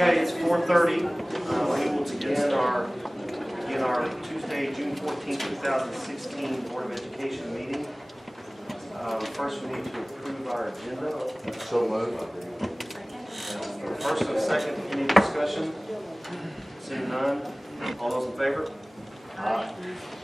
Okay, it's four thirty. Uh, we will begin our, begin our Tuesday, June fourteenth, two thousand sixteen Board of Education meeting. Um, first, we need to approve our agenda. So moved. First and second, any discussion? Seeing none, all those in favor? Aye.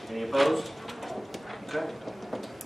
Any opposed? Okay.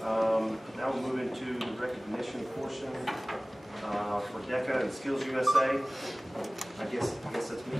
Um, Now we'll move into the recognition portion uh, for DECA and Skills USA. I guess, I guess that's me.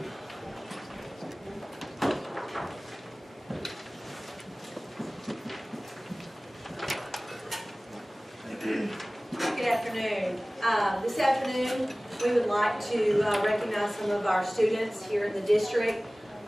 Good afternoon. Uh, This afternoon, we would like to uh, recognize some of our students here in the district.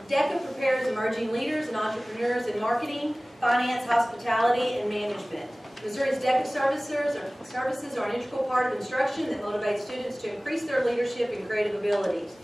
DECA prepares emerging leaders and entrepreneurs in marketing, finance, hospitality, and management. Missouri's DECA services are, services are an integral part of instruction that motivates students to increase their leadership and creative abilities.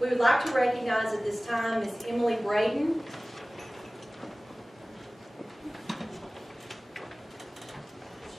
We would like to recognize at this time Ms. Emily Braden,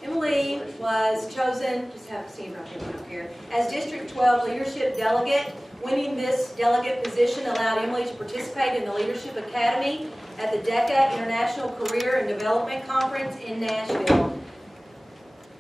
Emily was chosen, just have a seat right here, up here, as District 12 Leadership Delegate. Winning this delegate position allowed Emily to participate in the Leadership Academy at the DECA International Career and Development Conference in Nashville.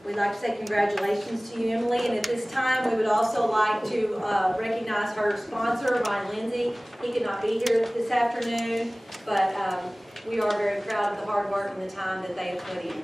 We'd like to say congratulations to you, Emily, and at this time, we would also like to uh, recognize her sponsor, Ryan Lindsay. He could not be here this afternoon, but um, we are very proud of the hard work and the time that they have put in.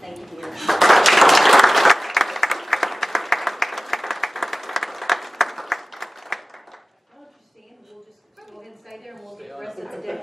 Thank you, dear. Why don't you stand, and we'll just go ahead and stay there, and we'll get the rest of the day.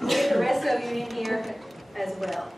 We'll get the rest of you in here as well.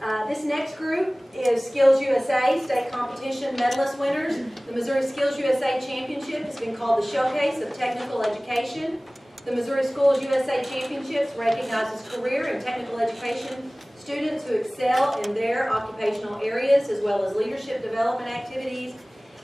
Uh, This next group is Skills USA State Competition Medalist Winners. The Missouri Skills USA Championship has been called the Showcase of Technical Education. The Missouri Skills USA Championships recognizes career and technical education students who excel in their occupational areas as well as leadership development activities.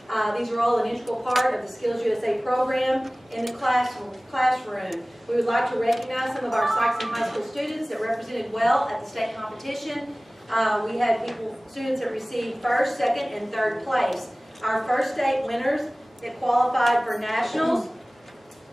Uh, These are all an integral part of the Skills USA program in the classroom. classroom. We would like to recognize some of our Sikeston High School students that represented well at the state competition. Uh, We had people, students that received first, second, and third place. Our first state winners that qualified for nationals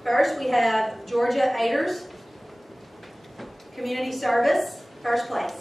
First, we have Georgia Aiders, Community Service, first place.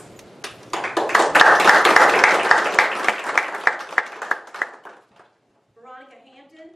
Veronica Hampton,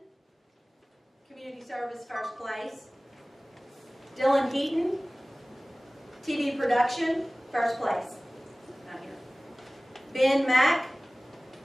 Community Service, first place. Dylan Heaton, TV Production, first place. Ben Mack,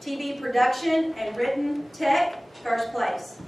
TV Production and Written Tech, first place.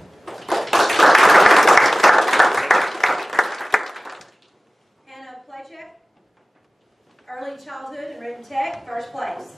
Hannah Playcheck, Early Childhood and Written Tech, first place.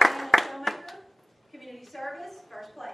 Diana Showmaker, Community Service, first place.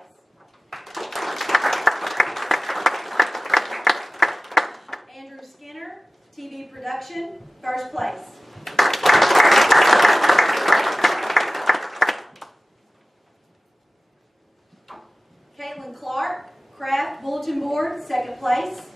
Andrew Skinner, TV Production, first place. Caitlin Clark, Craft Bulletin Board, second place.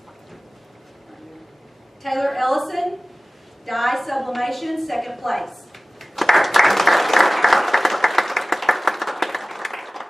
Taylor Ellison, Dye Sublimation, second place.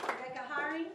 Rebecca Hiring,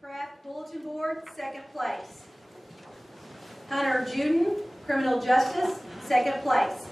Craft Bulletin Board, second place. Hunter Juden, Criminal Justice, second place.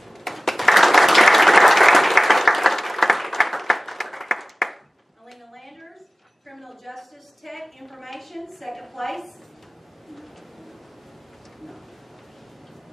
Alina Landers, Criminal Justice Tech Information, second place.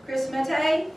Chris Mate,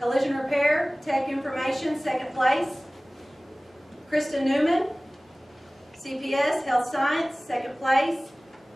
Collision Repair Tech Information, second place. Krista Newman, CPS Health Science, second place.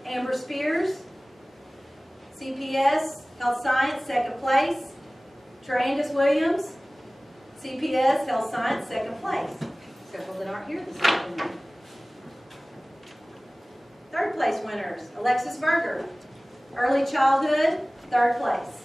Amber Spears, CPS Health Science, second place. Trandis Williams, CPS Health Science, second place. Several that aren't here this afternoon. Third place winners, Alexis Berger, Early Childhood, third place.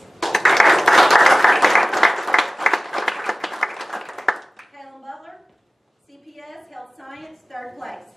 Caleb Butler, CPS Health Science, third place.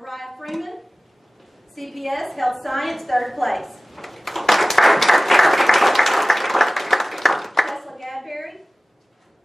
Mariah Freeman, CPS Health Science, third place. Tesla Gadberry,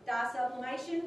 dye sublimation,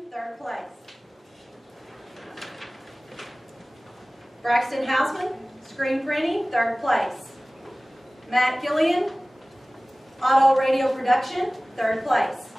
Braxton Houseman, screen printing, third place. Matt Gillian, audio radio production, third place.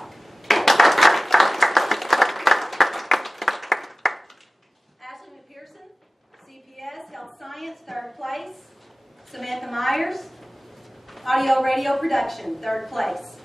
Ashley McPherson, CPS, health science, third place. Samantha Myers, audio radio production, third place.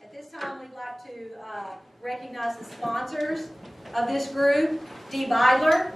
At this time, we'd like to uh, recognize the sponsors of this group. Dee Beidler.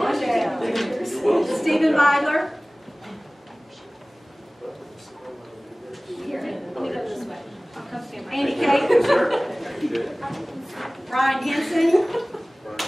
Watch out. Stephen Beidler. Here, let me go this way. I'll come stand right Andy Kate. Brian Henson.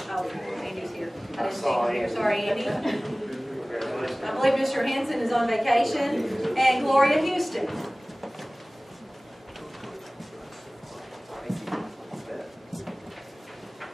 Oh, Andy's here. I didn't see him here. Sorry, Andy. I believe Mr. Henson is on vacation. And Gloria Houston.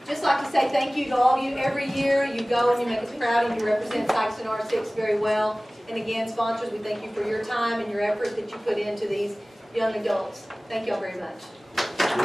Just like to say thank you to all of you. Every year you go and you make us proud and you represent Sikeston R6 very well. And again, sponsors, we thank you for your time and your effort that you put into these young adults. Thank you all very much. Thank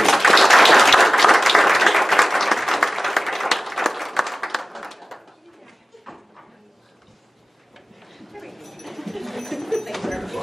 you very much.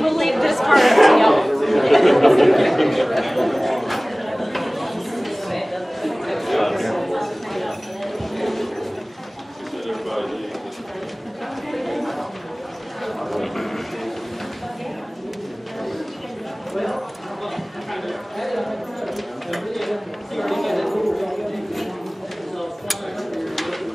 We'll leave this part up to y'all.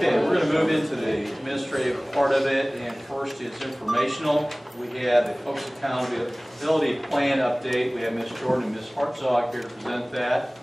Okay, we're going to move into the administrative part of it, and first is informational. We have the Focus Accountability Plan update. We have Ms. Jordan and Ms. Hartzog here to present that.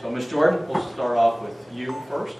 So, Ms. Jordan, we'll start off with you first.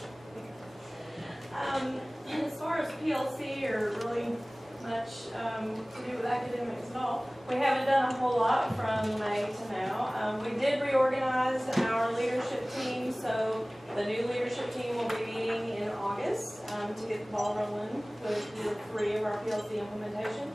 Um, as far as PLC or really much um, to do with academics at all, we haven't done a whole lot from May to now. Um, we did reorganize our leadership team, so the new leadership team will be meeting in August um, to get the ball rolling with year three of our PLC implementation.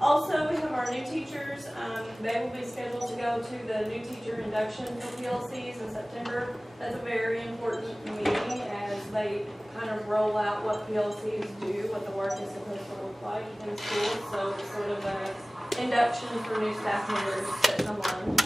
Also, we have our new teachers. Um, they will be scheduled to go to the new teacher induction for PLCs in September. That's a very important meeting as they kind of roll out what PLCs do, what the work is supposed to look like in school. So it's sort of an induction for new staff members that come on um,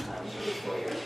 the school year.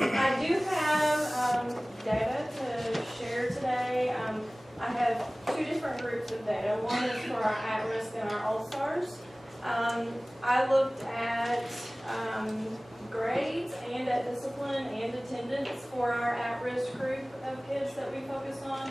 I do have um, data to share today. Um, I have two different groups of data. One is for our at-risk and our all-stars. Um, I looked at um, grades and at discipline and attendance for our at-risk group of kids that we focus on.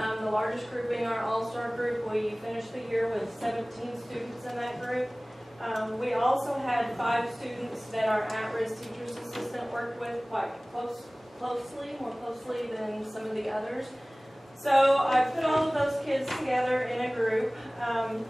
Um, the largest group being our all-star group, we finished the year with 17 students in that group. Um, we also had five students that our at-risk teacher's assistant worked with quite close, closely, more closely than some of the others. So I put all of those kids together in a group. Um,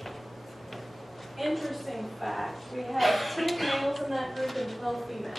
interesting fact, we had 10 males in that group and 12 females.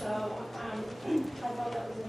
So um, I thought that was.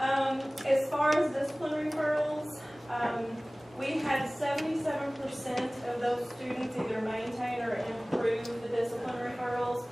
Um, as far as discipline referrals, um, we had 77% of those students either maintain or improve the discipline referrals,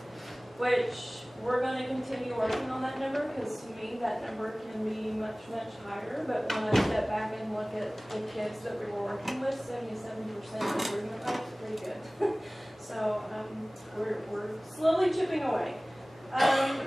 which we're going to continue working on that number because to me that number can be much, much higher. But when I step back and look at the kids that we were working with, 77% improvement rate is pretty good. so um, we're, we're slowly chipping away. Um,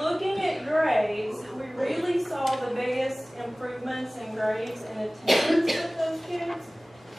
looking at grades, we really saw the biggest improvements in grades and attendance with those kids.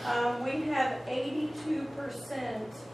Um, we have 82%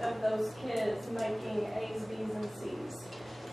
of those kids making A's, B's, and C's.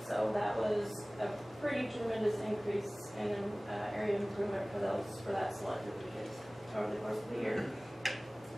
So that was a pretty tremendous increase in uh, area improvement for those for that select group of kids over the course of the year.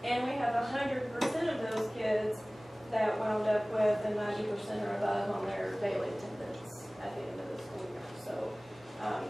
And we have hundred percent of those kids that wound up with a ninety percent or above on their daily attendance at the end of the school year. So, um,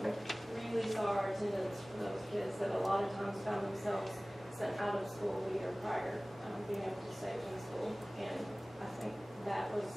really saw our attendance for those kids that a lot of times found themselves sent out of school the year prior, um, being able to stay in school. And I think that was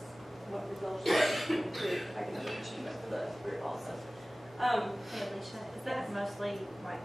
what resulted in improved academic achievement for the group also. Um, Hey, Alicia, is that mostly like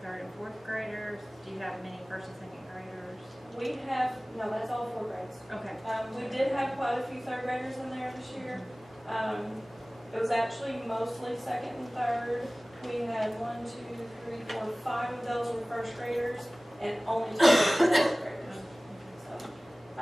third and fourth graders? Do you have many first and second graders? we have, no, that's all four grades. Okay. Um, we did have quite a few third graders in there this year. Um, it was actually mostly second and third. We had one, two, three, four, five of those were first graders and only two were fourth graders. So,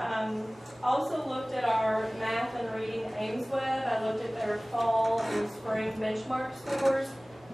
Um, also looked at our math and reading AIMSweb. I looked at their fall and spring benchmark scores.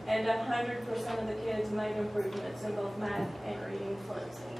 And hundred percent of the kids made improvements in both math and reading fluency.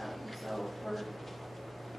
Um, so we're like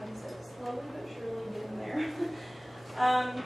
I said, slowly but surely getting there. Um,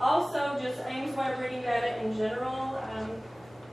also, just AIMSweb reading data in general, um,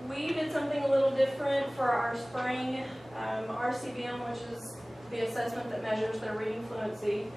we did something a little different for our spring, um, RCBM, which is the assessment that measures their reading fluency.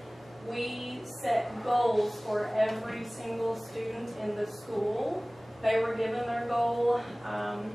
We set goals for every single student in the school. They were given their goal, um,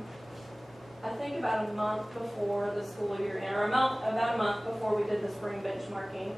I think about a month before the school year, or a month, about a month before we did the spring benchmarking.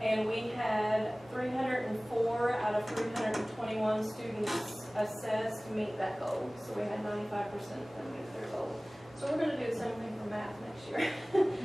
And we had three hundred and four out of three hundred and twenty-one students assessed to meet that goal. So we had ninety-five percent that meet their goal. So we're gonna do the same thing for math next year.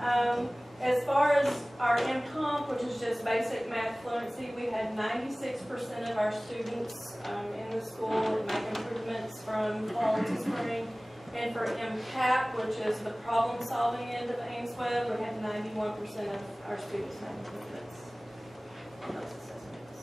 Um, as far as our MComp, which is just basic math fluency, we had ninety-six percent of our students, um, in the school make improvements from fall to spring. And for MCAP, which is the problem-solving end of AIMSweb, we had ninety-one percent of our students make improvements on those assessments.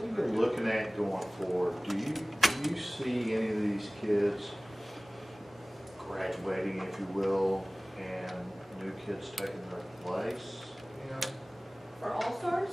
We've been looking at going forward, do you, do you see any of these kids graduating, if you will, and new kids taking their place, you know, For All-Stars?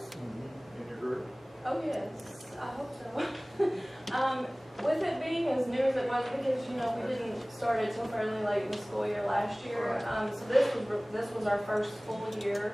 in your group? Oh, yes, I hope so. Um, with it being as new as it was, because, you know, we didn't start it till fairly late in the school year last year. Um, so this was, this was our first full year.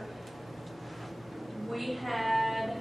We had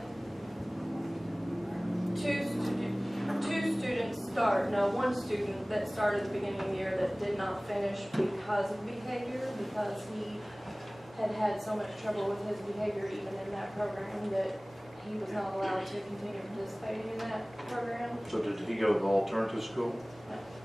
two stu- two students start, no, one student that started at the beginning of the year that did not finish because of behavior, because he had had so much trouble with his behavior even in that program that he was not allowed to continue participating in that program. So did he go to the alternative school?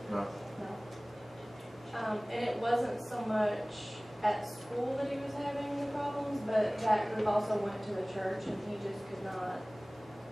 No. No. Um, and it wasn't so much at school that he was having the problems, but that group also went to the church and he just could not,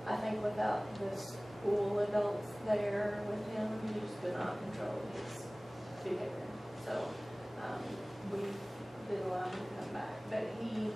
I think without the school adults there with him, he just could not control his behavior. So, um, we did allow him to come back, but he,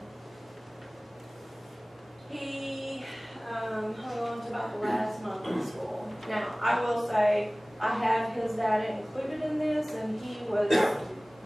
he, um, hung on to about the last month of school. Now, I will say, I have his data included in this, and he was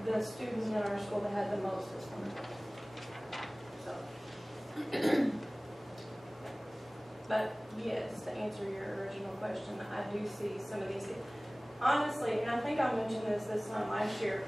the student in our school that had the most this one. So. But yes, to answer your original question, I do see some of these. Honestly, and I think I mentioned this this time last year,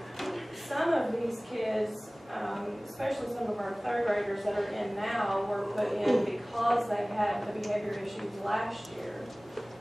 some of these kids, um, especially some of our third graders that are in now, were put in because they had the behavior issues last year,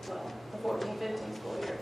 well, the 14, 15 school year.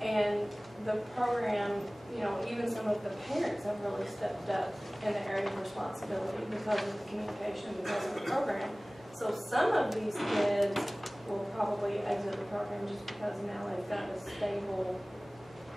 And the program, you know, even some of the parents have really stepped up in the area of responsibility because of the communication, because of the program. So some of these kids will probably exit the program just because now they've got a stable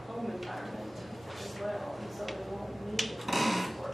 home environment as well, and so they won't.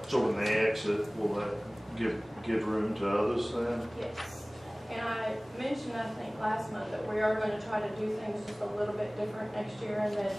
So when they exit, will that give, give room to others then? Yes, and I mentioned, I think, last month that we are gonna try to do things just a little bit different next year, and that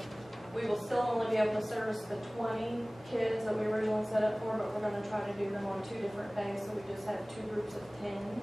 we will still only be able to service the twenty kids that we originally set up for, but we're gonna try to do them on two different days, so we just have two groups of ten.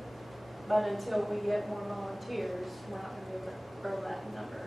But until we get more volunteers, we're not gonna be able to grow that number.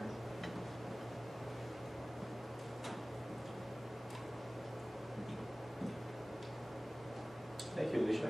Thank you, Alicia.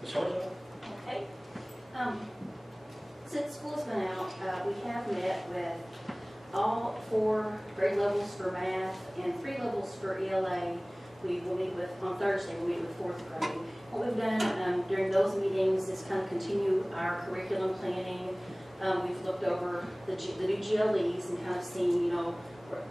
Ms. Okay. Um, Since school's been out, uh, we have met with all four grade levels for math and three levels for ELA. We will meet with, on Thursday, we'll meet with fourth grade. What we've done um, during those meetings is kind of continue our curriculum planning. Um, We've looked over the G- the new GLEs and kind of seen, you know,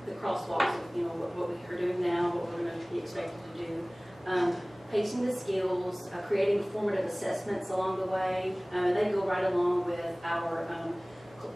the crosswalks of, you know, what what we are doing now, what we're going to be expected to do. Um, Pacing the skills, uh, creating formative assessments along the way. Uh, They go right along with our um,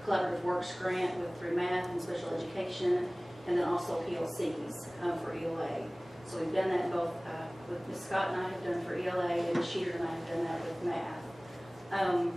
collaborative works grant with through math and special education, and then also PLCs um, for ELA. So we've done that both, uh, with Ms. Scott and I have done for ELA, and Ms. Sheeter and I have done that with math. Um,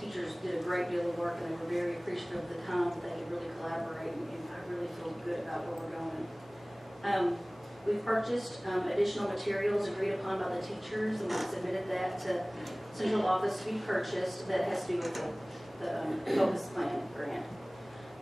Teachers did a great deal of work, and they were very appreciative of the time that they could really collaborate, and and I really feel good about where we're going. We've purchased um, additional materials agreed upon by the teachers, and we've submitted that to central office to be purchased that has to do with the, the um, focus plan grant.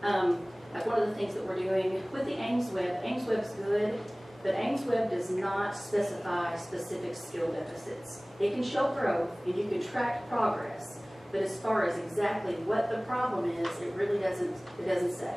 Um, like one of the things that we're doing with the AIMSweb, Ames Web's good, but AIMSweb does not specify specific skill deficits. It can show growth and you can track progress, but as far as exactly what the problem is, it really doesn't, it doesn't say.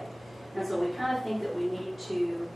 And so we kind of think that we need to,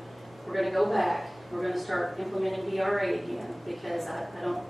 we're gonna go back, we're gonna start implementing DRA again, because I, I don't,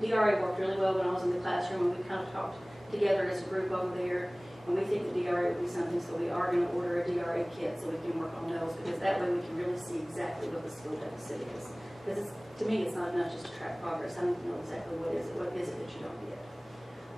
DRA worked really well when I was in the classroom, and we kind of talked together as a group over there, and we think the DRA would be something, so we are gonna order a DRA kit so we can work on those, because that way we can really see exactly what the skill deficit is. Because to me, it's not enough just to track progress, I need to know exactly what is it, what is it that you don't get.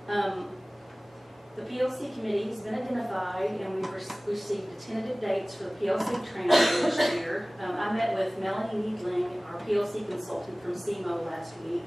Um, the PLC committee has been identified, and we've rec- received tentative dates for the PLC training this year. Um, I met with Melanie Needling, our PLC consultant from CMO last week.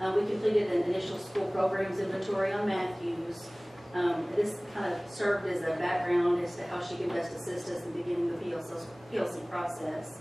Uh, we completed an initial school programs inventory on Matthews. Um, this kind of served as a background as to how she can best assist us in beginning the PLC, PLC process.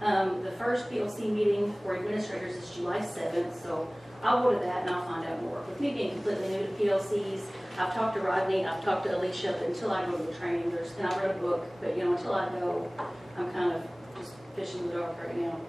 Um, the first PLC meeting for administrators is July seventh, so I'll go to that and I'll find out more. With me being completely new to PLCs, I've talked to Rodney, I've talked to Alicia, but until I go to the training, there's, and I read a book, but you know, until I go, I'm kind of just fishing in the dark right now.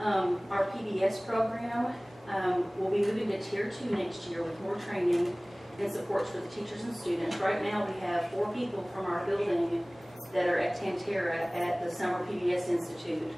Um, our PBS program, um, will be moving to tier two next year with more training and supports for the teachers and students. Right now, we have four people from our building that are at Tan-Tar-A at the Summer PBS Institute.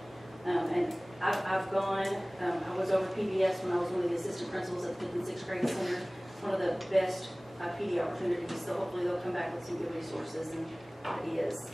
Um, and I've, I've gone, um, I was over PBS when I was one of the assistant principals at the fifth and sixth grade center. One of the best uh, PD opportunities, so hopefully they'll come back with some good resources and ideas.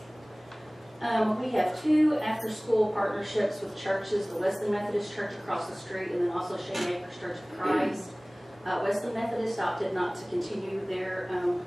Um, we have two after-school partnerships with churches, the Wesley Methodist Church across the street, and then also Shady Acres Church of Christ. Uh, Methodist opted not to continue their, um,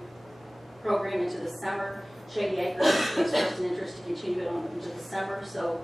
program into the summer. Shady Acres expressed an interest to continue it on into the summer, so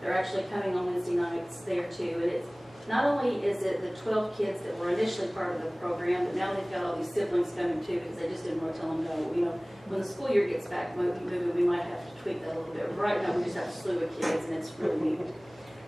they're actually coming on Wednesday nights there too. And it's, not only is it the twelve kids that were initially part of the program, but now they've got all these siblings coming too, because they just didn't want to tell them no. You know, when the school year gets back moving, we might have to tweak that a little bit. Right now, we just have a slew of kids, and it's really neat.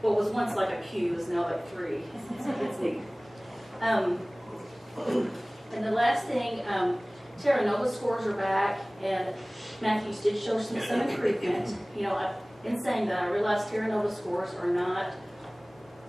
What was once like a queue is now like three. It's, it's neat. Um, and the last thing, um, Terra Nova scores are back, and Matthews did show some, some improvement. You know, I, in saying that, I realize Terra Nova scores are not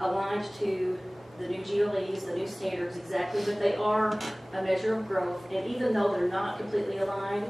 aligned to the new GLEs, the new standards exactly, but they are a measure of growth. And even though they're not completely aligned,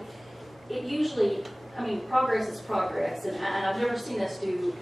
it usually, I mean, progress is progress. And, I, I've never seen us do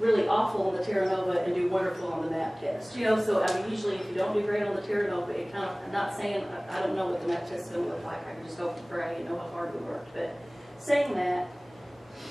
really awful on the Terra Nova and do wonderful on the map test. You know, so I mean, usually if you don't do great on the Terra Nova, it kind of, I'm not saying, I, I don't know what the map test is going to look like. I can just hope and pray and know how hard we worked. But saying that,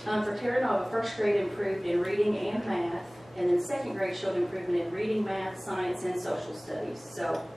um, for Terra Nova, first grade improved in reading and math, and then second grade showed improvement in reading, math, science, and social studies. So,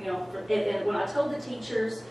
you know, for, and, and when I told the teachers,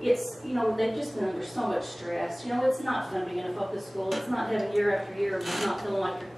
it's, you know, they've just been under so much stress. You know, it's not fun being in a focus school. It's not having year after year just not feeling like you're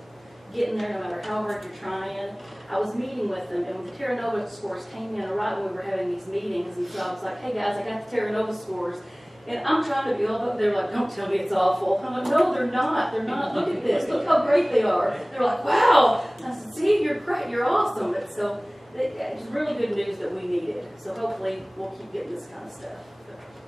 getting there no matter how hard you're trying. I was meeting with them, and when the Terra Nova scores came in right when we were having these meetings, and so I was like, hey guys, I got the Terra Nova scores. And I'm trying to be all up, they're like, don't tell me it's awful. I'm like, no, they're not, they're not, look at this, look how great they are. They're like, wow, I said, see, you're great, you're awesome. And so, it's really good news that we needed. So hopefully, we'll keep getting this kind of stuff.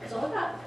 That's all I got.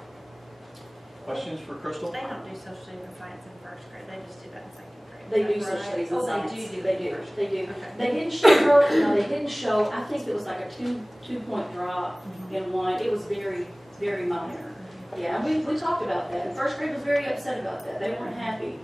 Questions for Crystal? They don't do social studies and science in first grade, they just do that in second grade. They do Is that social studies and right? science. Oh, they do do They do, they do. Okay. They didn't show, her. no, they didn't show, I think it was like a two, two point drop Mm-hmm. in one. It was very, very minor. Yeah, we, we talked about that, and first grade was very upset about that, they weren't happy.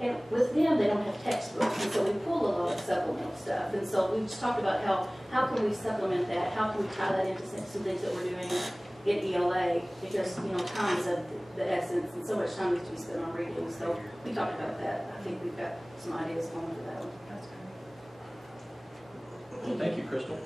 And with them, they don't have textbooks, and so we pull a lot of supplemental stuff, and so we just talked about how, how can we supplement that, how can we tie that into some, some things that we're doing in ELA, because, you know, time is of the essence, and so much time needs to be spent on reading, so we talked about that, I think we've got some ideas going for that one. That's good. Thank you, Crystal.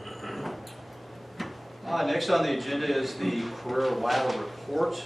Uh, Next on the agenda is the career ladder report.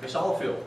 Ms. Oliphant.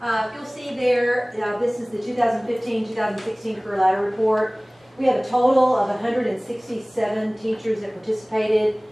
Uh, You'll see there, uh, this is the 2015-2016 Career Ladder Report. We have a total of 167 teachers that participated.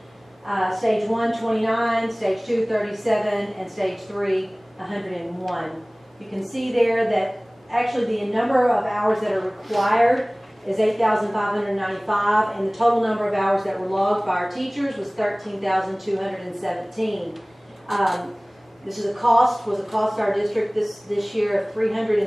Uh, Stage 1, 29, Stage 2, 37, and Stage 3, 101. You can see there that actually the number of hours that are required is 8,595, and the total number of hours that were logged by our teachers was 13,217. Um, this is a cost, was a cost to our district this, this year of three hundred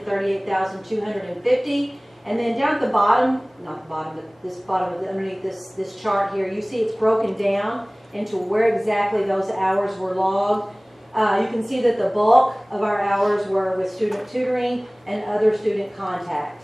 and then down at the bottom, not the bottom, but this bottom of the, underneath this, this chart here, you see it's broken down into where exactly those hours were logged. Uh, you can see that the bulk of our hours were with student tutoring and other student contact.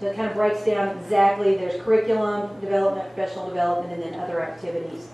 So it kind of breaks down exactly, there's curriculum, development, professional development, and then other activities.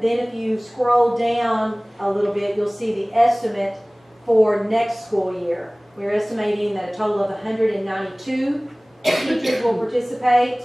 Then if you scroll down a little bit, you'll see the estimate for next school year. We're estimating that a total of 192 teachers will participate.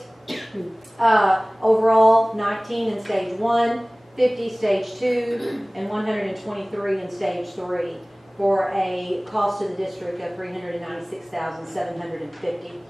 Uh, Overall, 19 in stage one, 50 stage two, and 123 in stage three, for a cost to the district of 396,750.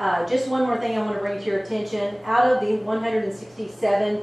Uh, Just one more thing I want to bring to your attention. Out of the 167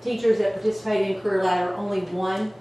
teachers that participated in Career Ladder, only one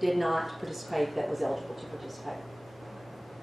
did not participate that was eligible to participate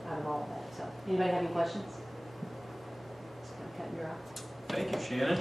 out of all of that. So, anybody have any questions? Thank you, Shannon.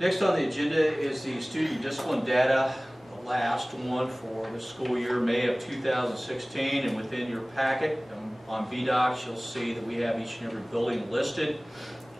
Next on the agenda is the student discipline data, the last one for the school year, May of 2016. And within your packet, on VDOCs, you'll see that we have each and every building listed.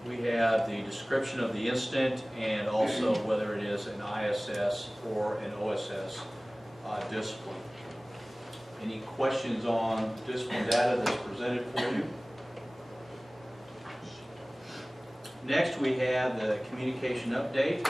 We have the description of the incident and also whether it is an ISS or an OSS uh, discipline. Any questions on discipline data that's presented for you? Next, we have the communication update.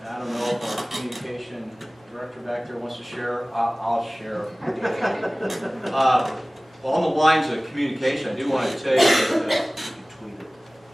And I don't know if our communication director back there wants to share. I'll, I'll share. Uh, Along the lines of communication, I do want to tell you that uh,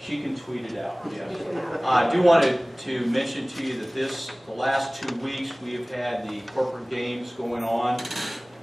she can tweet it out, yes. I do want to- to mention to you that this, the last two weeks, we have had the corporate games going on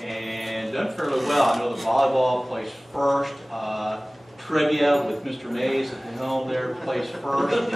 and done fairly well. I know the volleyball placed first. Uh, Trivia with Mr. Mays at the helm there placed first.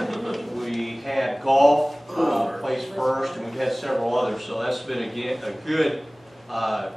We had golf uh, placed first, and we've had several others. So that's been again a good, uh,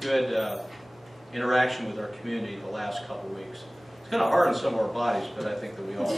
good uh, interaction with our community the last couple weeks. It's kind of hard on some of our bodies, but I think that we all,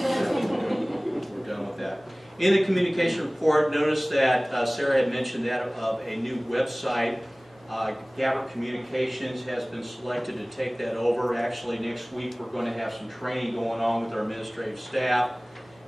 we're done with that. In the communication report, notice that uh, Sarah had mentioned that of a new website. Uh, Gabbard Communications has been selected to take that over. Actually, next week, we're going to have some training going on with our administrative staff,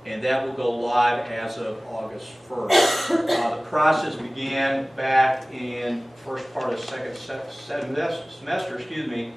and that will go live as of August 1st. Uh, The process began back in first part of second se- se- semester, excuse me,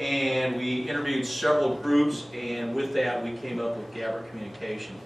and we interviewed several groups, and with that, we came up with Gabbard Communication.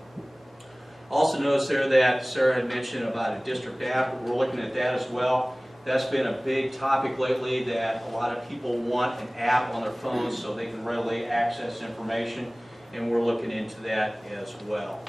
Also notice there that Sarah had mentioned about a district app, we're looking at that as well. That's been a big topic lately, that a lot of people want an app on their phones so they can readily access information, and we're looking into that as well.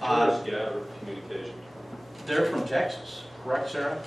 Uh, Where's Gabbard Communications? They're from Texas, correct, Sarah?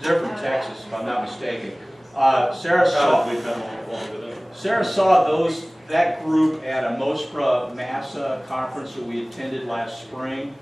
They're from Texas, if I'm not mistaken. Uh, Sarah saw... Did we come along with them? Sarah saw those, that group at a MOSPRA MASSA conference that we attended last spring.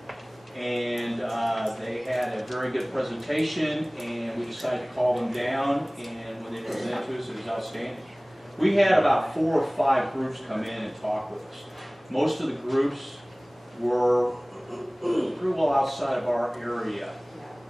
And uh, they had a very good presentation and we decided to call them down and when they presented to us, it was outstanding. We had about four or five groups come in and talk with us. Most of the groups were pretty well outside of our area.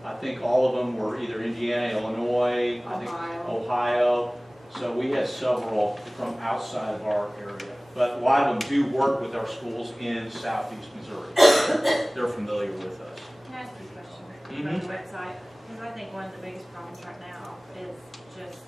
I think all of them were either Indiana, Illinois, I think Ohio. Ohio. So we had several from outside of our area. But a lot of them do work with our schools in southeast Missouri. They're familiar with us. Can I ask you a question mm-hmm. about the website? Because I think one of the biggest problems right now is just.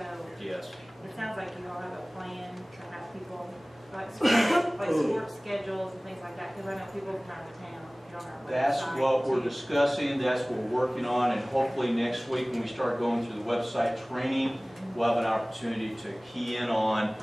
So Yes. it sounds like you all have a plan to have people, like sports, like sports schedules and things like that, because I know people from out of town, get on our website. That's what we're to- discussing, that's what we're working on, and hopefully next week when we start going through the website training, we'll have an opportunity to key in on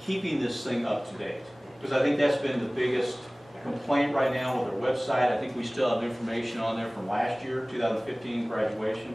keeping this thing up to date. Because I think that's been the biggest complaint right now with our website. I think we still have information on there from last year, 2015 graduation.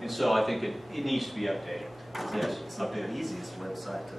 And so I think it, it needs to be updated. Yes, It's not the easiest website to,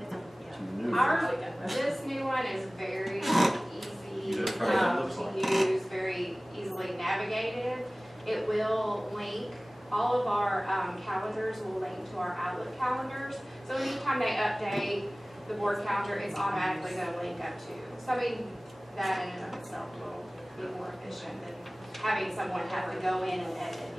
It's a- to maneuver. Ours, this new one is very easy know, probably what it um, to use, very easily navigated. It will link, all of our um, calendars will link to our Outlook calendars. So anytime they update the board calendar, it's automatically going to link up to. So I mean, that in and of itself will be more efficient than having someone have to go in and edit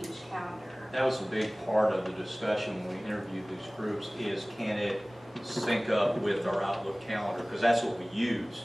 each calendar. That was a big part of the discussion when we interviewed these groups, is can it sync up with our Outlook calendar? Because that's what we use.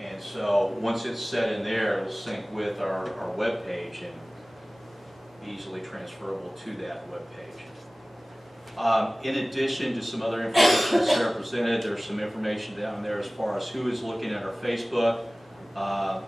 And so, once it's set in there, it'll sync with our, our web page and easily transferable to that webpage. Um, In addition to some other information that Sarah presented, there's some information down there as far as who is looking at our Facebook, uh,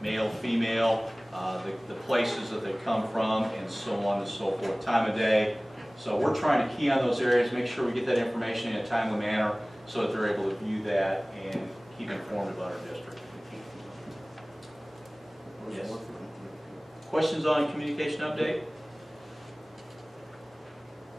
male, female, uh, the the places that they come from, and so on and so forth, time of day. So we're trying to key on those areas, make sure we get that information in a timely manner so that they're able to view that and keep informed about our district. Yes. Questions on communication update?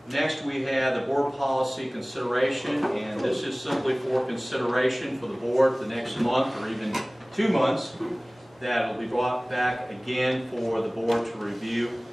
Next, we have the board policy consideration, and this is simply for consideration for the board the next month or even two months. That will be brought back again for the board to review.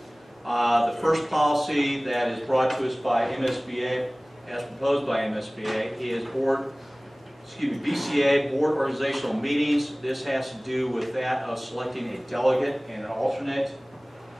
Uh, The first policy that is brought to us by MSBA, as proposed by MSBA, is board, excuse me, BCA, Board Organizational Meetings. This has to do with that of selecting a delegate and an alternate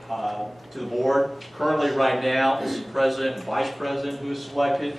uh, to the board. Currently, right now, it's the president and vice president who is selected.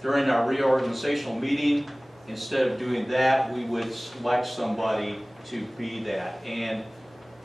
During our reorganizational meeting, instead of doing that, we would select somebody to be that. And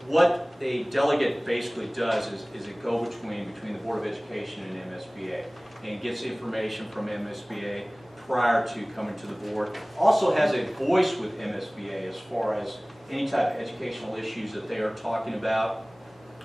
what a delegate basically does is, is a go-between between the Board of Education and MSBA, and gets information from MSBA prior to coming to the board. Also has a voice with MSBA as far as any type of educational issues that they are talking about.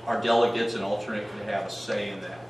Our delegates and alternate could have a say in that.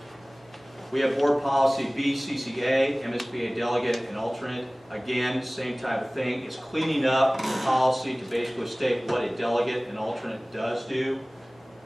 We have board policy BCCA, MSBA delegate and alternate. Again, same type of thing. It's cleaning up the policy to basically state what a delegate and alternate does do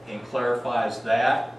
and clarifies that.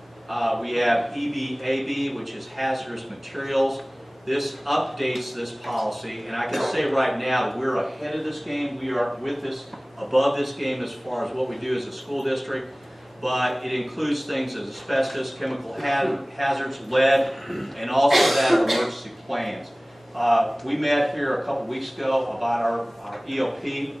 Uh, We have EBAB, which is hazardous materials. This updates this policy, and I can say right now, we're ahead of this game. We are with this, above this game as far as what we do as a school district but it includes things as asbestos, chemical ha- hazards, lead, and also that emergency plans. Uh, We met here a couple weeks ago about our our EOP,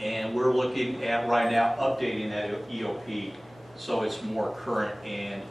and we're looking at right now updating that EOP so it's more current and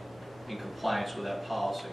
in compliance with that policy.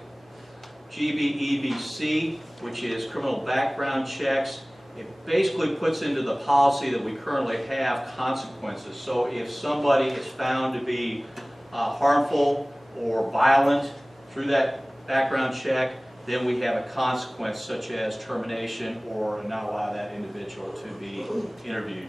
GBEBC, which is criminal background checks, it basically puts into the policy that we currently have consequences. So if somebody is found to be uh, harmful or violent through that background check, then we have a consequence such as termination or not allow that individual to be interviewed.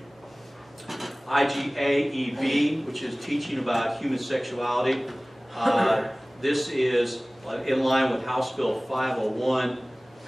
IGAEV, which is teaching about human sexuality. Uh, This is in line with House Bill 501,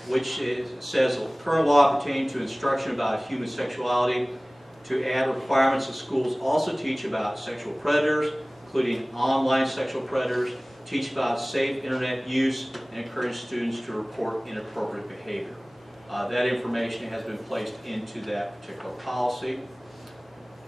which is, says current law pertaining to instruction about human sexuality, to add requirements that schools also teach about sexual predators, including online sexual predators, teach about safe internet use, and encourage students to report inappropriate behavior. Uh, That information has been placed into that particular policy.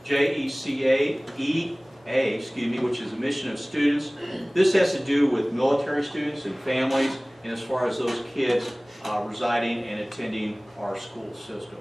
JECA, EA, excuse me, which is admission of students. This has to do with military students and families, and as far as those kids uh, residing and attending our school system.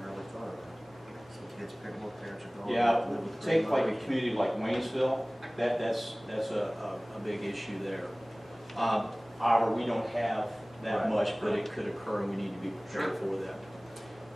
Rarely thought of that. Some kids, both parents are going. Yeah, live with take like a community like Waynesville, that, that's, that's a, a, a big issue there. Um, However, we don't have that Right. much, but it could occur and we need to be prepared for that.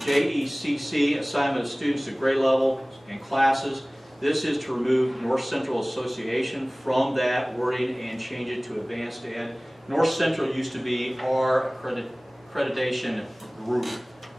JECC, assignment of students to grade level and classes. This is to remove North Central Association from that wording and change it to AdvancED. North Central used to be our accredit- accreditation group.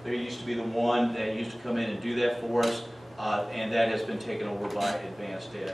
They used to be the one that used to come in and do that for us, uh, and that has been taken over by AdvancED.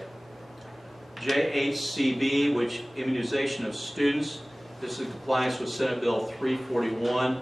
JHCB, which immunization of students. This is compliance with Senate Bill 341,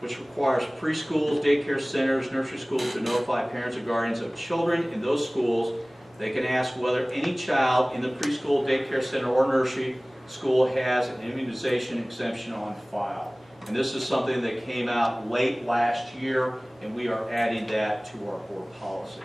which requires preschools, daycare centers, nursery schools to notify parents or guardians of children in those schools. They can ask whether any child in the preschool, daycare center, or nursery school has an immunization exemption on file. And this is something that came out late last year, and we are adding that to our board policy.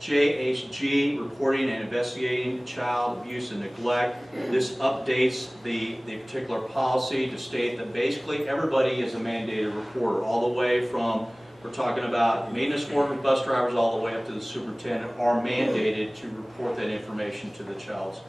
JHG, reporting and investigating child abuse and neglect. This updates the, the particular policy to state that basically everybody is a mandated reporter, all the way from, we're talking about maintenance workers, bus drivers, all the way up to the superintendent are mandated to report that information to the child's,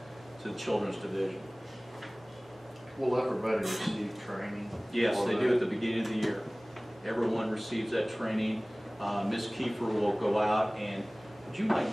to the children's division. Will everybody receive training? Yes, they do at the beginning of the year. Everyone receives that training. Uh, Ms. Kiefer will go out and, would you mind,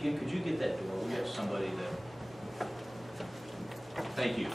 Kim, could you get that door? We have somebody that, thank you.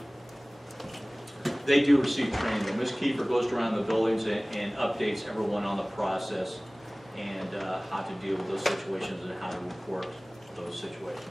They do receive training. though. Ms. Kiefer goes around the buildings and and updates everyone on the process and uh, how to deal with those situations and how to report those situations.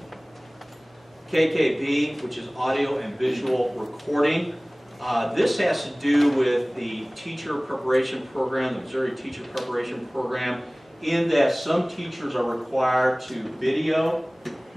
KKB, which is audio and visual recording. Uh, This has to do with the teacher preparation program, the Missouri Teacher Preparation Program, in that some teachers are required to video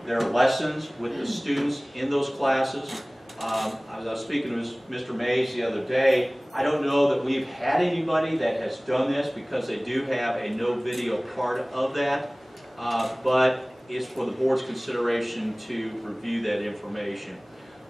their lessons with the students in those classes. Um, I was I was speaking to Mr. Mays the other day. I don't know that we've had anybody that has done this because they do have a no video part of that. Uh, But it's for the board's consideration to review that information.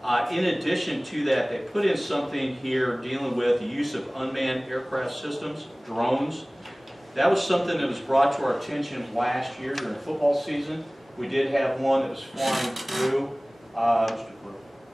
Uh, In addition to that, they put in something here dealing with the use of unmanned aircraft systems, drones. That was something that was brought to our attention last year during the football season. We did have one that was flying through. Uh,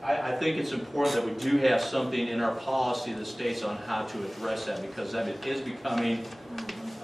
I, I think it's important that we do have something in our policy that states on how to address that because that is becoming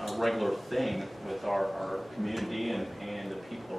a regular thing with our, our community and, and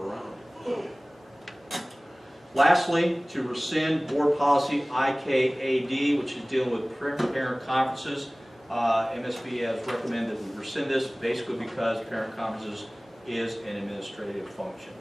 around. Lastly, to rescind board policy IKAD, which is dealing with parent conferences. Uh, MSB has recommended we rescind this basically because parent conferences is an administrative function.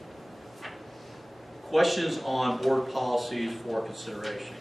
Questions on board policies for consideration?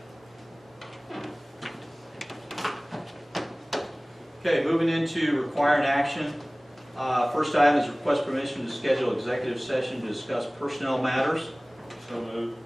Okay, moving into requiring action. Uh, First item is request permission to schedule executive session to discuss personnel matters. So moved.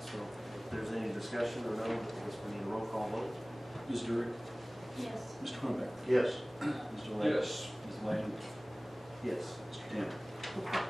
So if there's any discussion or no, I guess we need a roll call vote. Ms. Durick? Yes. Mr. Hornbeck? Yes. Mr. Lane? Yes. Ms. Lane? Yes. Mr. Tanner?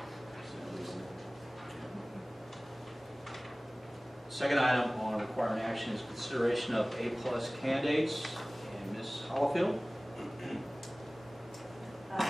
Second item on requiring action is consideration of A-plus candidates. And Ms. Hollifield? Uh,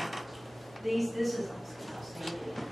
These, this is,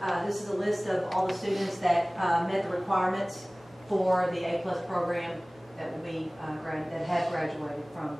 uh, this is a list of all the students that uh, met the requirements for the A-plus program that will be, uh, grad- that have graduated from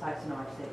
Sikeston R6.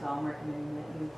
So I'm recommending that you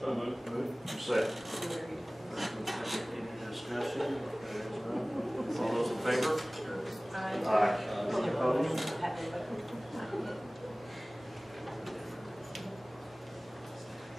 So moved. Move. Second. Any discussion? All those in favor? Aye. Any opposed?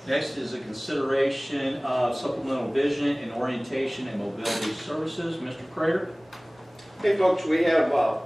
Next is a consideration of supplemental vision and orientation and mobility services. Mr. Prater? Hey folks, we have, uh,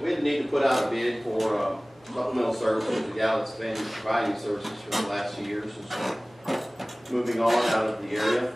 we need to put out a bid for uh, supplemental services. The gal that's been providing services for the last few years is moving on out of the area.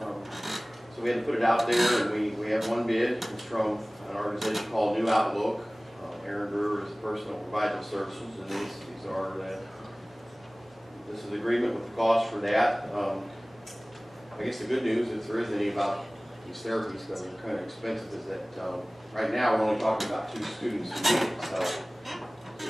Um, So we had to put it out there and we, we have one bid. It's from an organization called New Outlook. Uh, Aaron Brewer is the person that provides the services and these, these are. This is agreement with the cost for that. Um, I guess the good news, if there is any about these therapies that are kind of expensive, is that, um, right now, we're only talking about two students a week, so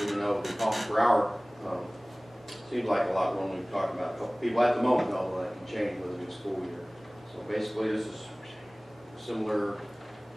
even though the cost per hour, um, seems like a lot, we're only talking about a couple people at the moment, although that can change with a new school year. So basically, this is similar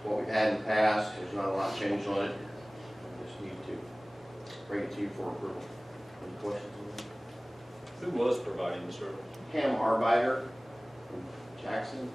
to what we've had in the past, there's not a lot changed on it. We just need to bring it to you for approval. Any questions? Who was providing the service? Pam Arbiter from Jackson.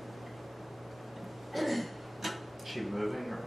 She moving or?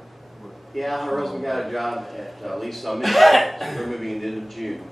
Yeah, her husband got a job at uh, Lee's Summit, so they're moving in the end of June.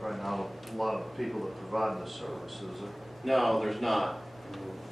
Probably not a lot of people that provide the services. No, there's not.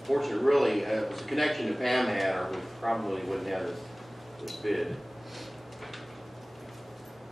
Fortunately, really, uh, it was a connection to Pam had, or we probably wouldn't have this, this bid.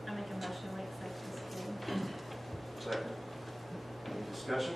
I make a motion, we accept this bid. Second. Any discussion?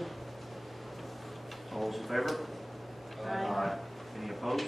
All those in favor? Aye. Any opposed?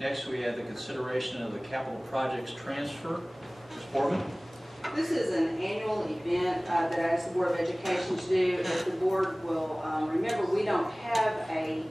Next, we have the consideration of the capital projects transfer. Ms. Portman? This is an annual event uh, that I ask the Board of Education to do. If the board will um, remember, we don't have a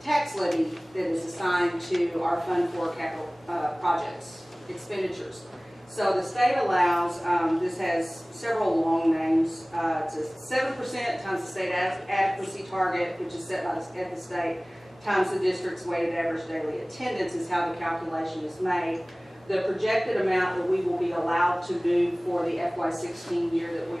tax levy that is assigned to our fund for capital uh, projects expenditures. So the state allows, um, this has several long names, uh, a 7% times the state adequacy target, which is set by the, at the state, times the district's weighted average daily attendance is how the calculation is made. The projected amount that we will be allowed to do for the FY16 year that we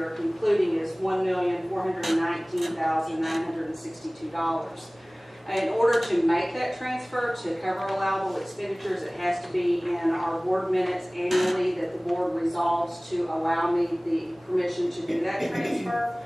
are concluding is $1,419,962. In order to make that transfer to cover allowable expenditures, it has to be in our board minutes annually that the board resolves to allow me the permission to do that transfer.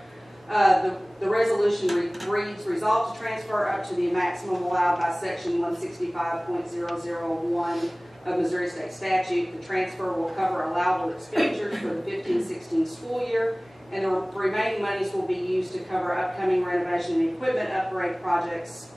Uh, the, the resolution re- reads, resolve to transfer up to the maximum allowed by section one sixty-five point zero zero one of Missouri State statute. The transfer will cover allowable expenditures for the 15-16 school year, and the remaining monies will be used to cover upcoming renovation and equipment upgrade projects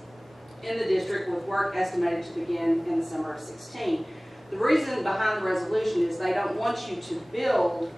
in the district with work estimated to begin in the summer of 16. The reason behind the resolution is they don't want you to build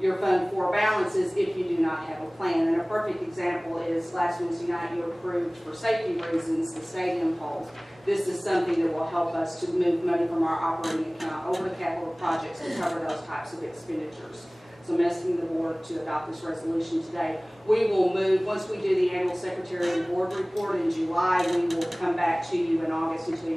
your Fund Four balances if you do not have a plan. And a perfect example is last Wednesday night you approved for safety reasons the stadium poles. This is something that will help us to move money from our operating account over to capital projects to cover those types of expenditures. So I'm asking the board to adopt this resolution today. We will move, once we do the annual secretary and board report in July, we will come back to you in August and tell you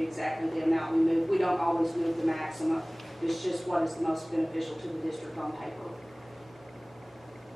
exactly the amount we move. We don't always move the maximum. It's just what is most beneficial to the district on paper.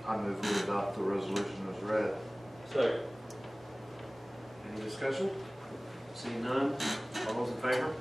I move we adopt the resolution as read. Second. Any discussion? Seeing none, all those in favor?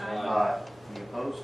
Aye. Any opposed?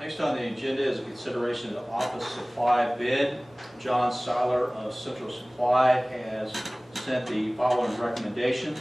Next on the agenda is a consideration of the office supply bid. John Seiler of Central Supply has sent the following recommendations.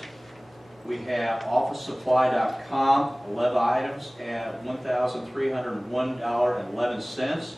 We have officesupply.com, 11 items at $1,301.11.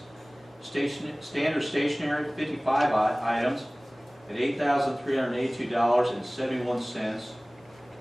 Station, standard stationery, 55 items at $8,382.71.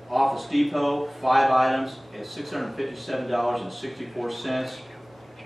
Office Depot, five items at $657.64.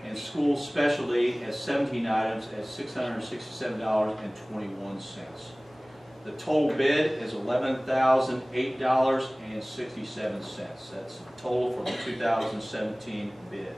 And school specialty at 17 items at $667.21. The total bid is $11,008.67. That's the total for the 2017 bid.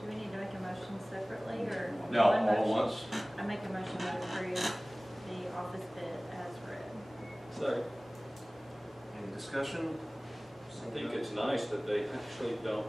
Do we need to make a motion separately, or? No, one all motion? at once. I make a motion to approve the office bid as read. Second. Any discussion? I think it's nice that they actually don't,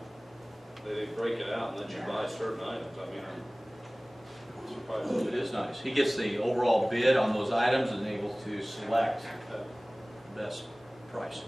they break it out and let you buy certain items. I mean, I'm surprised. It is nice. He gets the overall bid on those items and able to select the best price.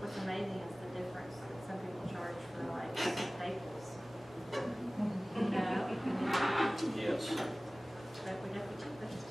What's amazing is the difference that some people charge for like staples. You know, Yes. but we got the cheapest.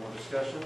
More discussion?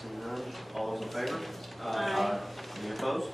Seeing none, all those in favor? Aye. Any opposed?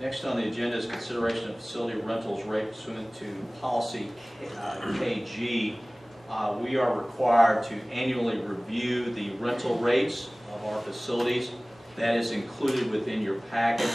Next on the agenda is consideration of facility rentals rate pursuant to policy uh, KG. Uh, We are required to annually review the rental rates of our facilities. That is included within your packet.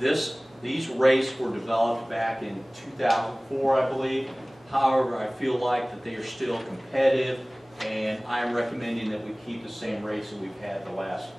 This, these rates were developed back in 2004, I believe. However, I feel like that they are still competitive, and I am recommending that we keep the same rates that we've had the last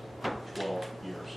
12 years.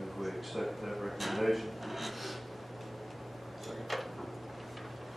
Move we accept that recommendation.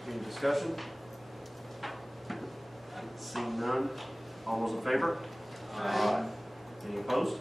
Any discussion? Seeing none, all those in favor? Aye. Any opposed?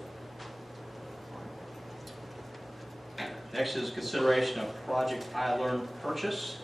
Next is consideration of Project iLearn purchase.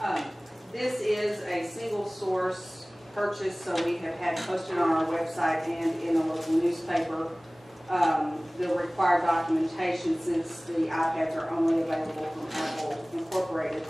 Um, This is a single source purchase, so we have had posted on our website and in a local newspaper um, the required documentation since the iPads are only available from Apple Incorporated.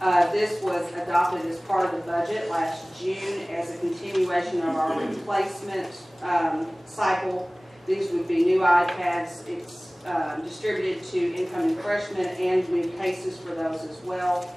Uh, This was adopted as part of the budget last June as a continuation of our replacement um, cycle. These would be new iPads. It's um, distributed to incoming freshmen and new cases for those as well.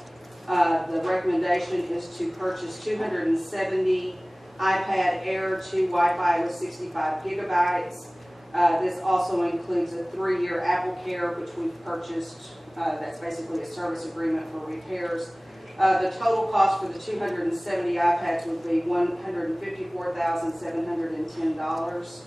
Uh, The recommendation is to purchase 270 iPad Air 2 Wi-Fi with 65 gigabytes. Uh, This also includes a three-year Apple Care, which we've purchased. Uh, That's basically a service agreement for repairs. Uh, The total cost for the 270 iPads would be $154,710.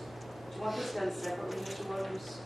Do you want this done separately, Mr. Williams?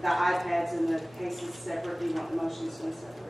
The iPads and the cases separate, do you want the motions done separate?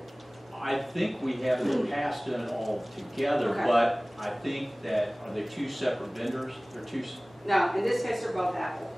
I think we have in the past done it all together, Okay. but I think that, are they two separate vendors? They're two, s- No, in this case, they're both Apple.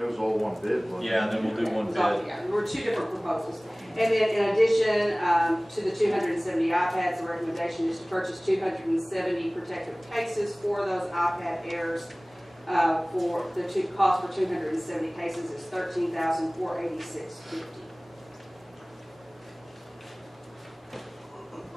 It was all one bid, wasn't it? yeah, then we'll do one It was all bid. together. There were two different proposals. And then in addition um, to the 270 iPads, the recommendation is to purchase 270 protective cases for those iPad Airs. uh, For, the two, cost for 270 cases is $13,486.50.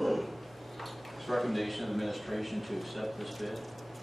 It's recommendation of the administration to accept this bid.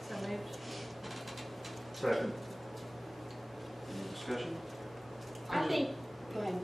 So moved. Second. Any discussion? I think, go ahead.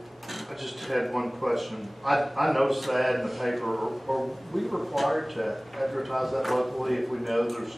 I just had one question. I, I noticed the ad in the paper. Are are we required to advertise that locally if we know there's,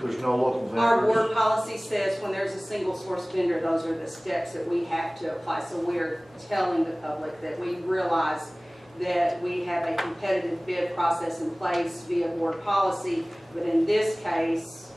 there's no local vendors? Our board policy says when there's a single source vendor, those are the steps that we have to apply. So we're telling the public that we realize that we have a competitive bid process in place via board policy, but in this case,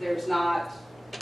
there's not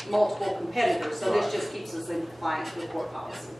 multiple competitors, so this just keeps us in compliance with board policy.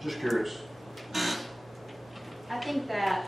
Just curious. I think that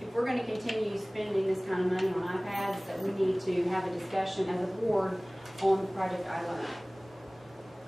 if we're gonna continue spending this kind of money on iPads, that we need to have a discussion as a board on the Project iLearn.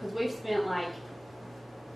Because we've spent like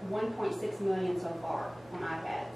one point six million so far on iPads.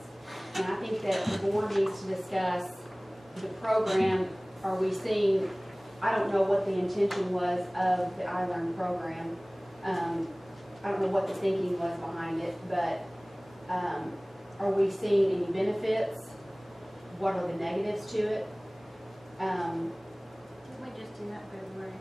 And I think that the board needs to discuss the program, are we seeing, I don't know what the intention was of the iLearn program. Um, I don't know what the thinking was behind it, but, um, are we seeing any benefits? What are the negatives to it? Um, Didn't we just do that February?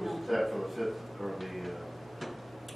Was that for the fifth or the, uh,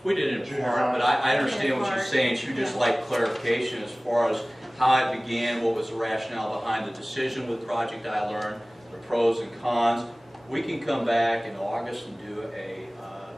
We did it in Junior part, but I, I understand what you're saying. She would just like clarification as far as how it began, what was the rationale behind the decision with Project iLearn, the pros and cons. We can come back in August and do a, uh,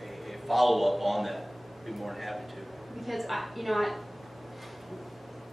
a, a follow-up on that. Be more than happy to. because I, you know, I,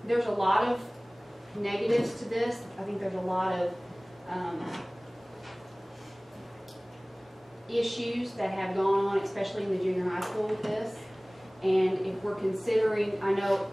there's a lot of negatives to this. I think there's a lot of, um, issues that have gone on, especially in the junior high school with this. And if we're considering, I know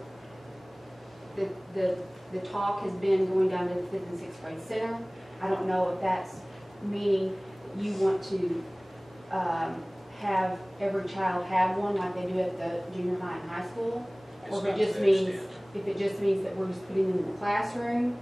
the, the, the talk has been going down to the fifth and sixth grade center. I don't know if that's meaning you want to, um, have every child have one like they do at the junior high and high school. Or if it just means, extent. if it just means that we're just putting them in the classroom.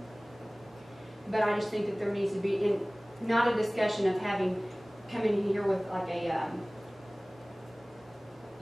But I just think that there needs to be, in, not a discussion of having, coming in here with like a, um,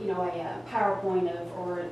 you know, a uh, PowerPoint of, or uh,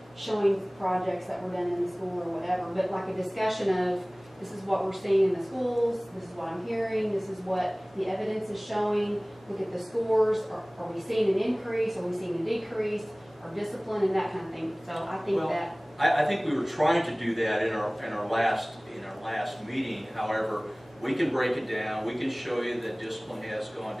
showing projects that were done in the school or whatever, but like a discussion of, this is what we're seeing in the schools, this is what I'm hearing, this is what the evidence is showing, look at the scores, are, are we seeing an increase, are we seeing a decrease, or discipline and that kind of thing, so I think Well, that, I, I think we were trying to do that in our, in our last, in our last meeting. However, we can break it down, we can show you that discipline has gone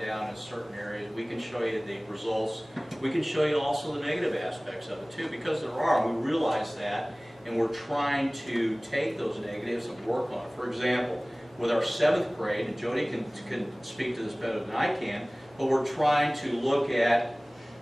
down in certain areas, we can show you the results. We can show you also the negative aspects of it too, because there are, we realize that, and we're trying to take those negatives and work on it. For example, with our seventh grade, and Jody can, can speak to this better than I can, but we're trying to look at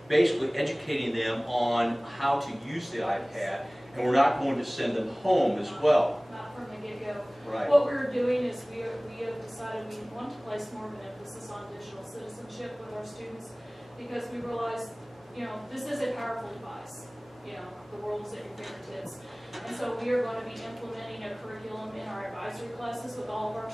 basically educating them on how to use the iPad, and we're not going to send them home as well. Not from the get-go. Right. What we're doing is we, are- we have decided we want to place more of an emphasis on digital citizenship with our students because we realize you know, this is a powerful device. You know, the world is at your fingertips. And so we are going to be implementing a curriculum in our advisory classes with all of our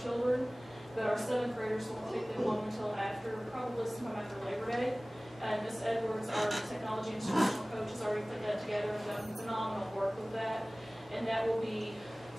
children, but our seventh graders won't take them home until after, probably sometime after Labor Day. Uh, and Ms. Edwards, our technology instructional coach, has already put that together and done phenomenal work with that. And that will be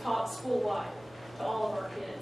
taught school-wide to all of our kids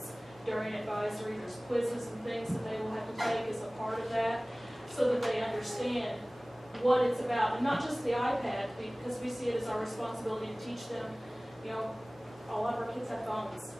during advisory. There's quizzes and things that they will have to take as a part of that so that they understand what it's about. And not just the iPad, because we see it as our responsibility to teach them, you know, all of our kids have phones,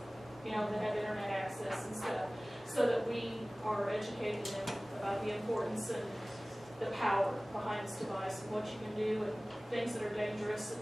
you know, that have internet access and stuff, so that we are educating them about the importance and the power behind this device and what you can do and things that are dangerous.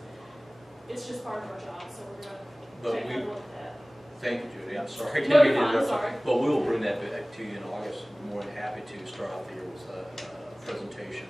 It's just part of our job, so we're gonna take we- a look at that. Thank you, Judy, I'm sorry. No, you're fine, interrupt. sorry. But we will bring that back to you in August, I'm more than happy to start out the year with a a presentation.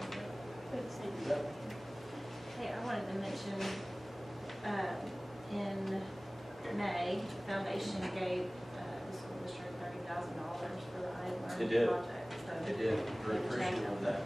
Hey, I wanted to mention, um, in May, the foundation gave, uh, the school district thirty thousand dollars for the iLearn did. project, so. They did, very appreciative of that.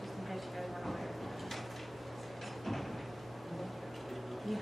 Just in case you guys weren't aware. Yeah.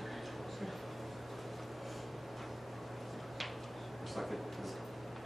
Looks like it is-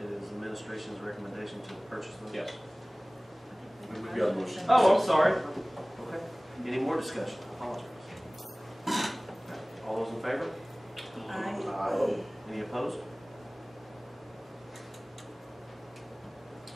it is administration's recommendation to purchase those. Yes. We've got a motion. Oh, I'm sorry. Okay. Any more discussion? Apologize. All those in favor? Aye. Any opposed?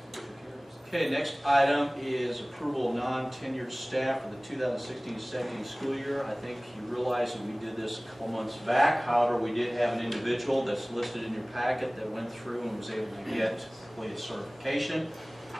Motion carries. Okay, next item is approval of non-tenured staff for the 2016-17 school year. I think you realize that we did this a couple months back. However, we did have an individual that's listed in your packet that went through and was able to get completed certification.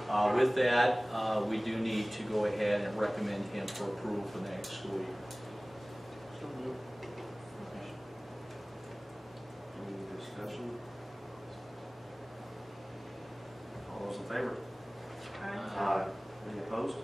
Uh, With that, uh, we do need to go ahead and recommend him for approval for the next school year. Any discussion? All those in favor? Aye. Any opposed?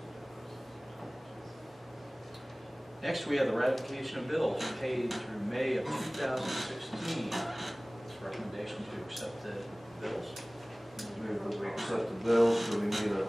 Next, we have the ratification of bills paid through May of 2016. It's recommendation to accept the bills. Move that we accept the bills, do we need a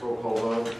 roll call vote?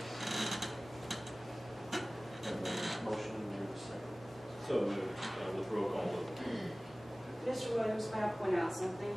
Have a Motion, need a second. So moved, uh, with roll call vote. Mr. Williams, may I point out something?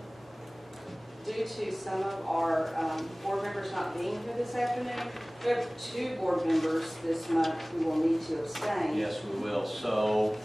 Due to some of our um, board members not being here this afternoon, we have two board members this month who will need to abstain. Yes, we will. So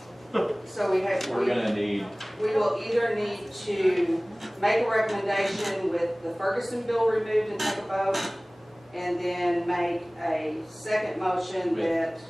So we have, we're we going to need we will either need to make a recommendation with the Ferguson bill removed and take a vote, and then make a second motion that,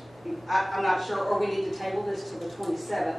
I, I'm not sure, or we need to table this to the twenty-seventh.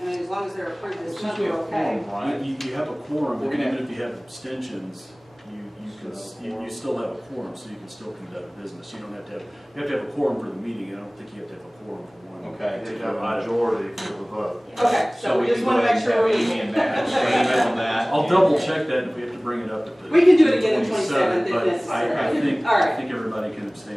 I mean, as long as they're approved this month, we're okay. You, you have a quorum, We're but gonna- even if you have abstentions, you, you can, you, you still have a quorum, so you can still conduct business. You don't have to have, you have to have a quorum for the meeting, I don't think you have to have a quorum for one. Okay. You have a majority for the vote. Okay, so we can just wanna ahead make and sure have we, Amy and Matt abstain on that. I'll double check that if we have to bring it up at the. We can do it again on 27th, 27th if but necessary. I, I think, All right. I think everybody can abstain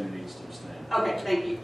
and needs to abstain. okay, thank you.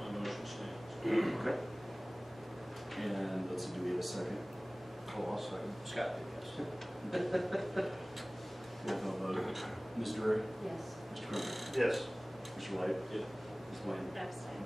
My motion stands. Okay. And let's see, do we have a second? Oh, I'll second. Scott, yes. Roll call vote. Ms. Drury? Yes. Mr. Crump? Yes. Mr. White? Yes. Ms. Wayne? Abstain.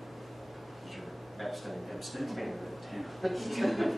Mr. Abstain. Abstain? Damn.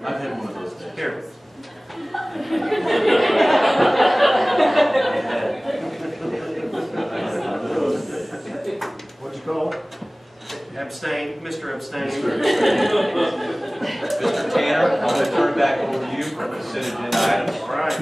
I've had one of those days. Here. What'd you call it? Abstain, Mr. Abstain. Mr. Tanner, I'm going to turn it back over to you for consent agenda items. All right.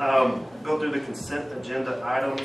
Um, Go through the consent agenda items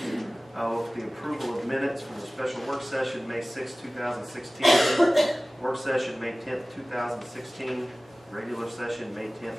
uh, with the approval of minutes for the special work session, May 6, 2016. Work session, May 10, 2016. Regular session, May 10,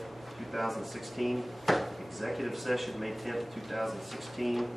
2016. Executive session, May 10, 2016.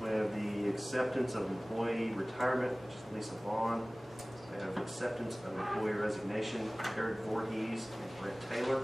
We have the acceptance of employee retirement, which is Lisa Vaughn. We have acceptance of employee resignation, Eric Voorhees and Brent Taylor.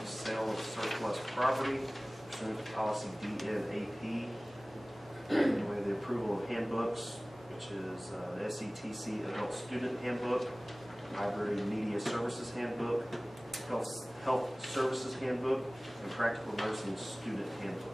The sale of surplus property pursuant to policy DNAP. And we have the approval of handbooks, which is uh, the SETC Adult Student Handbook, Library Media Services Handbook, Health, Health Services Handbook, and Practical Nursing Student Handbook.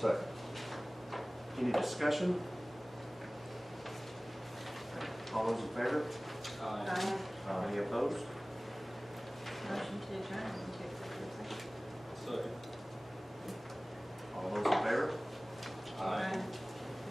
Second. Any discussion? All those in favor? Aye. Uh, Any opposed? Motion to adjourn into executive session. Second. All those in favor? Aye.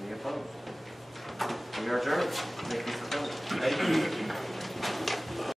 Any opposed? We are adjourned. Thank you for coming. Thank you.